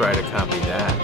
try to copy that.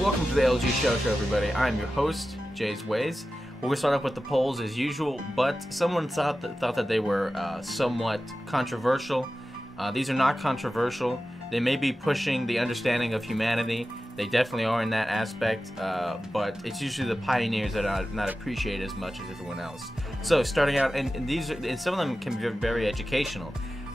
Welcome to the LG Show Show, everybody. I'm your host, Jay's Ways. Gonna start off with the polls as usual, but someone thought that, thought that they were uh, somewhat controversial. Uh, these are not controversial. They may be pushing the understanding of humanity. They definitely are in that aspect, uh, but it's usually the pioneers that are not appreciated as much as everyone else. So, starting out, and, and these, are, and some of them can be very educational.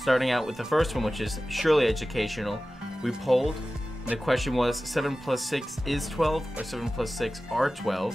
Starting out with the first one, which is surely educational, we polled the question was 7 plus 6 is 12 or 7 plus 6 are 12.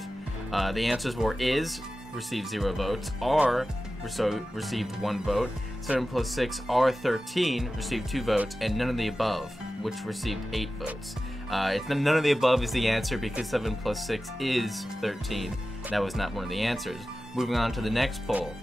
Uh, the answers were is received 0 votes, are so received 1 vote, 7 plus 6 are 13 received 2 votes, and none of the above, which received 8 votes. Uh, it's, none of the above is the answer because 7 plus 6 is 13. That was not one of the answers. Moving on to the next poll.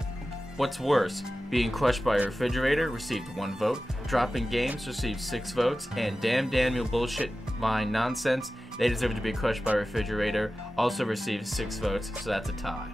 What's worse, being crushed by a refrigerator received one vote. Dropping games received six votes. And Damn Daniel Bullshit Vine Nonsense, they deserve to be crushed by refrigerator, also received six votes, so that's a tie.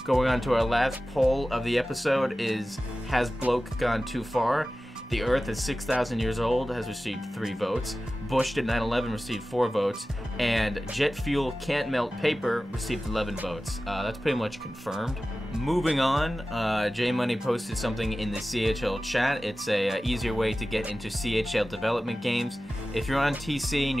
Going on to our last poll of the episode is Has Bloke Gone Too Far? The Earth is 6,000 years old, has received three votes. Bush did 9 11 received four votes. And Jet Fuel Can't Melt Paper received 11 votes. Uh, that's pretty much confirmed. Moving on, uh, J Money posted something in the CHL chat. It's a, uh, easier way to get into CHL development games. If you're on TC and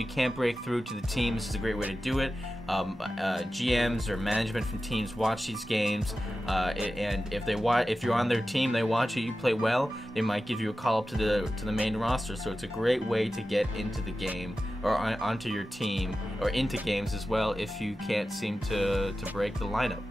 you can't break through to the team, this is a great way to do it um, uh, GMs or management from teams watch these games, uh, and if they watch, if you're on their team, they watch it, you play well, they might give you a call up to the to the main roster. So it's a great way to get into the game or on, onto your team or into games as well if you can't seem to to break the lineup.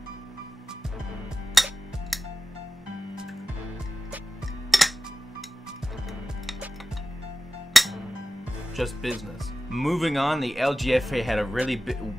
Just business. Moving on, the LGFA had a really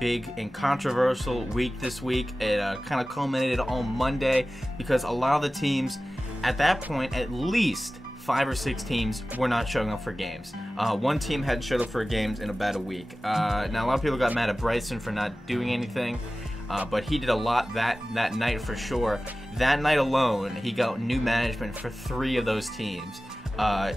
big and controversial week this week. It uh, kind of culminated on Monday because a lot of the teams at that point, at least five or six teams were not showing up for games. Uh, one team hadn't showed up for games in about a week. Uh, now, a lot of people got mad at Bryson for not doing anything. Uh, but he did a lot that that night for sure. That night alone, he got new management for three of those teams. Uh,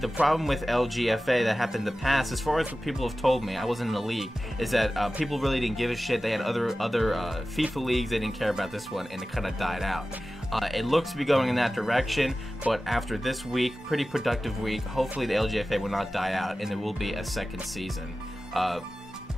the problem with LGFA that happened in the past, as far as what people have told me, I wasn't in the league, is that uh, people really didn't give a shit. They had other other uh, FIFA leagues, they didn't care about this one, and it kind of died out. Uh, it looks to be going in that direction, but after this week, pretty productive week, hopefully the LGFA will not die out, and there will be a second season. Uh,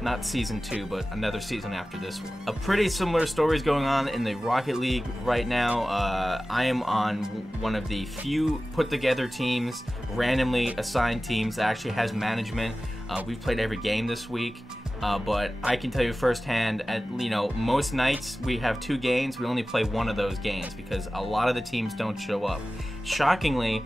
not season two, but another season after this one. A pretty similar story is going on in the Rocket League right now. Uh, I am on one of the few put together teams, randomly assigned teams that actually has management. Uh, we've played every game this week. Uh, but I can tell you firsthand, at you know most nights we have two games. We only play one of those games because a lot of the teams don't show up. Shockingly,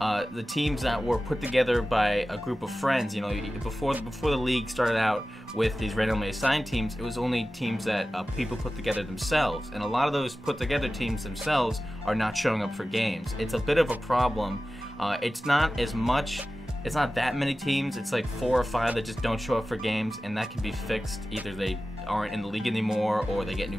uh, the teams that were put together by a group of friends. You know, before before the league started out with these randomly assigned teams, it was only teams that uh, people put together themselves, and a lot of those put together teams themselves are not showing up for games. It's a bit of a problem. Uh, it's not as much. It's not that many teams. It's like four or five that just don't show up for games, and that can be fixed. Either they aren't in the league anymore, or they get new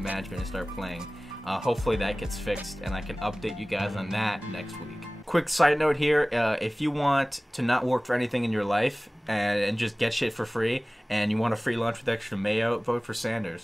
management and start playing. Uh, hopefully that gets fixed, and I can update you guys on that next week quick side note here uh, if you want to not work for anything in your life and, and, just get shit for free and you want a free lunch with extra mayo vote for sanders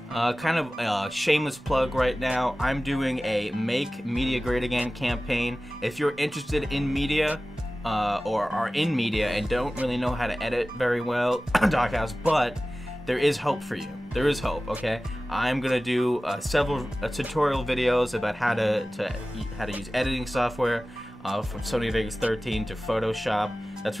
uh, kind of a shameless plug right now. I'm doing a make media great again campaign. If you're interested in media uh, or are in media and don't really know how to edit very well doghouse but there is hope for you. There is hope okay? I'm gonna do uh, several uh, tutorial videos about how to, to how to use editing software uh, from Sony Vegas 13 to Photoshop that's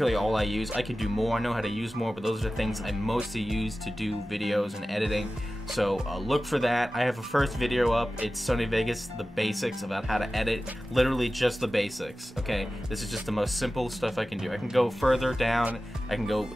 really all I use. I can do more. I know how to use more but those are the things I mostly use to do videos and editing. So uh, look for that. I have a first video up. It's Sony Vegas the basics about how to edit. Literally just the basics okay? This is just the most simple stuff I can do. I can go further down. I can go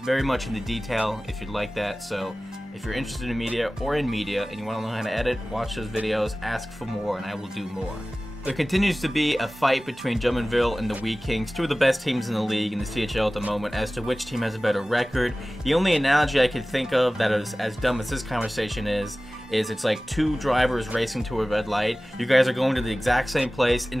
very much into detail if you'd like that. So If you're interested in media or in media and you want to learn how to edit, watch those videos, ask for more, and I will do more. There continues to be a fight between Drummondville and the Wee Kings, two of the best teams in the league in the CHL at the moment, as to which team has a better record. The only analogy I could think of that is as dumb as this conversation is, is it's like two drivers racing to a red light. You guys are going to the exact same place. In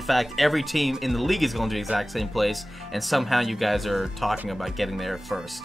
fact, every team in the league is going to the exact same place, and somehow you guys are talking about getting there first.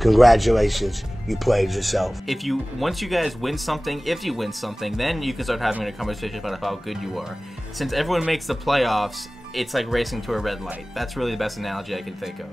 Congratulations, you played yourself. If you once you guys win something, if you win something, then you can start having a conversation about how good you are. Since everyone makes the playoffs, it's like racing to a red light. That's really the best analogy I can think of.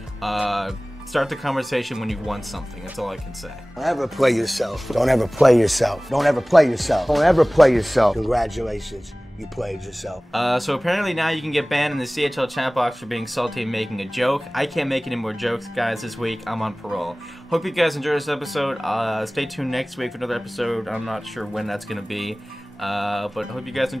Uh, start the conversation when you've won something. That's all I can say. Don't ever play yourself. Don't ever play yourself. Don't ever play yourself. Don't ever play yourself. Congratulations, you played yourself. Uh, so apparently now you can get banned in the CHL chat box for being salty and making a joke. I can't make any more jokes, guys, this week. I'm on parole. Hope you guys enjoyed this episode. Uh, stay tuned next week for another episode. I'm not sure when that's going to be. Uh, but hope you guys enjoy.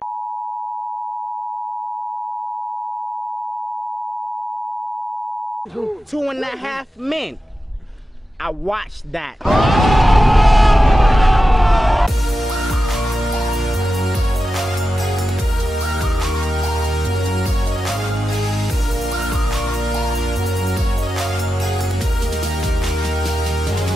Two and a half men. I watched that.